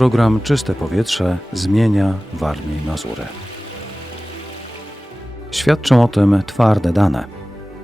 Program Czyste Powietrze zmienia Warmię i Mazury. Świadczą o tym twarde dane.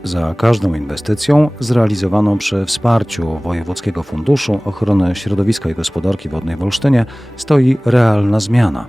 Za każdą inwestycją zrealizowaną przy wsparciu Wojewódzkiego Funduszu Ochrony Środowiska i Gospodarki Wodnej w Olsztynie stoi realna zmiana,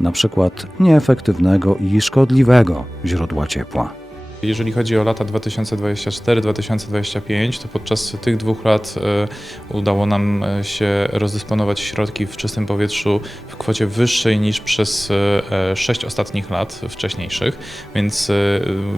na przykład nieefektywnego i szkodliwego źródła ciepła. Jeżeli chodzi o lata 2024-2025, to podczas tych dwóch lat e, udało nam e, się rozdysponować środki w czystym powietrzu w kwocie wyższej niż przez e, sześć ostatnich lat wcześniejszych, więc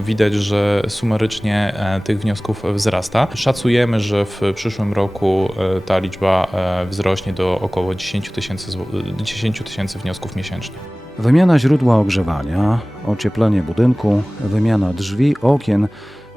widać, że sumarycznie tych wniosków wzrasta. Szacujemy, że w przyszłym roku ta liczba wzrośnie do około 10 tysięcy zł- 10 tysięcy wniosków miesięcznie. Wymiana źródła ogrzewania, ocieplenie budynku, wymiana drzwi, okien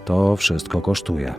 to wszystko kosztuje.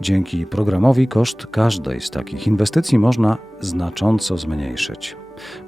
Dzięki programowi koszt każdej z takich inwestycji można znacząco zmniejszyć.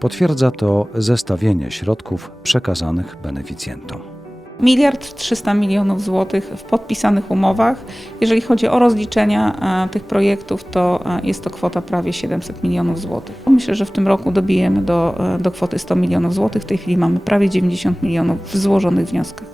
Potwierdza to zestawienie środków przekazanych beneficjentom. Miliard 300 milionów złotych w podpisanych umowach. Jeżeli chodzi o rozliczenia e, tych projektów, to e, jest to kwota prawie 700 milionów złotych. Myślę, że w tym roku dobijemy do, e, do kwoty 100 milionów złotych. W tej chwili mamy prawie 90 milionów w złożonych wnioskach.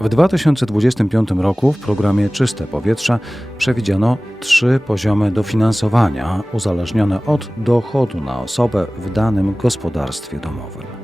W 2025 roku w programie Czyste Powietrze przewidziano trzy poziomy dofinansowania uzależnione od dochodu na osobę w danym gospodarstwie domowym.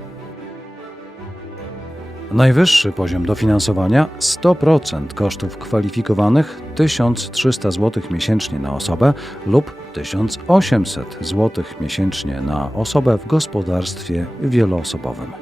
Najwyższy poziom dofinansowania 100% kosztów kwalifikowanych 1300 zł miesięcznie na osobę lub 1800 zł miesięcznie na osobę w gospodarstwie wieloosobowym.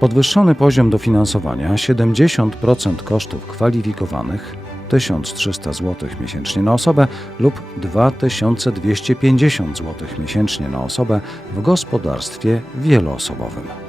Podwyższony poziom dofinansowania 70% kosztów kwalifikowanych 1300 zł miesięcznie na osobę lub 2250 zł miesięcznie na osobę w gospodarstwie wieloosobowym.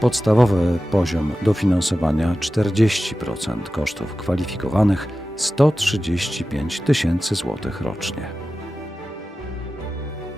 Podstawowy poziom dofinansowania 40% kosztów kwalifikowanych 135 tysięcy złotych rocznie.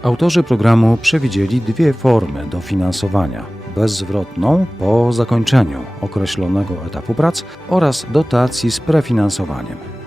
Autorzy programu przewidzieli dwie formy dofinansowania: bezzwrotną po zakończeniu określonego etapu prac oraz dotacji z prefinansowaniem.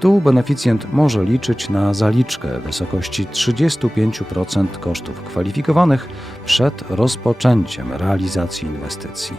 Tu beneficjent może liczyć na zaliczkę w wysokości 35% kosztów kwalifikowanych przed rozpoczęciem realizacji inwestycji.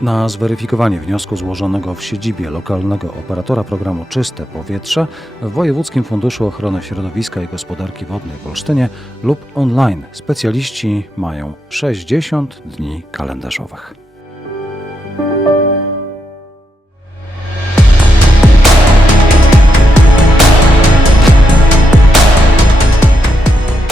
Na zweryfikowanie wniosku złożonego w siedzibie lokalnego operatora programu Czyste Powietrze w Wojewódzkim Funduszu Ochrony Środowiska i Gospodarki Wodnej w Olsztynie lub online specjaliści mają 60 dni kalendarzowych.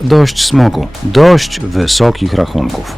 Dość smogu, dość wysokich rachunków.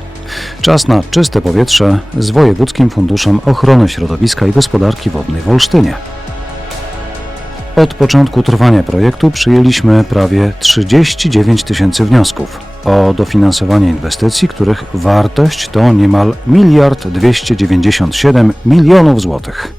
Czas na czyste powietrze z Wojewódzkim Funduszem Ochrony Środowiska i Gospodarki Wodnej w Olsztynie. Od początku trwania projektu przyjęliśmy prawie 39 tysięcy wniosków o dofinansowanie inwestycji, których wartość to niemal miliard 297 milionów złotych.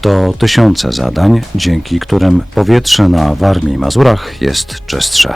To tysiące zadań, dzięki którym powietrze na Warmii i Mazurach jest czystsze.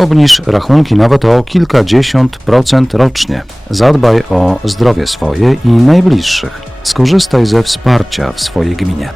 Obniż rachunki nawet o kilkadziesiąt procent rocznie. Zadbaj o zdrowie swoje i najbliższych. Skorzystaj ze wsparcia w swojej gminie.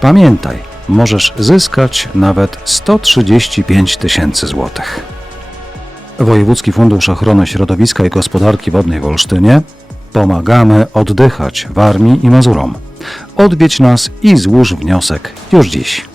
Pamiętaj, możesz zyskać nawet 135 tysięcy złotych. Wojewódzki Fundusz Ochrony Środowiska i Gospodarki Wodnej w Olsztynie. Pomagamy oddychać Warmii i Mazurom. Odwiedź nas i złóż wniosek już dziś.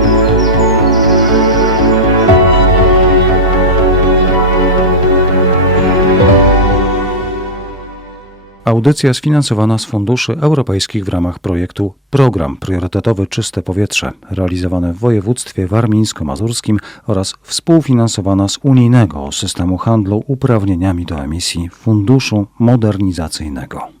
Audycja sfinansowana z funduszy europejskich w ramach projektu Program Priorytetowy Czyste Powietrze, realizowany w województwie warmińsko-mazurskim oraz współfinansowana z unijnego systemu handlu uprawnieniami do emisji Funduszu Modernizacyjnego.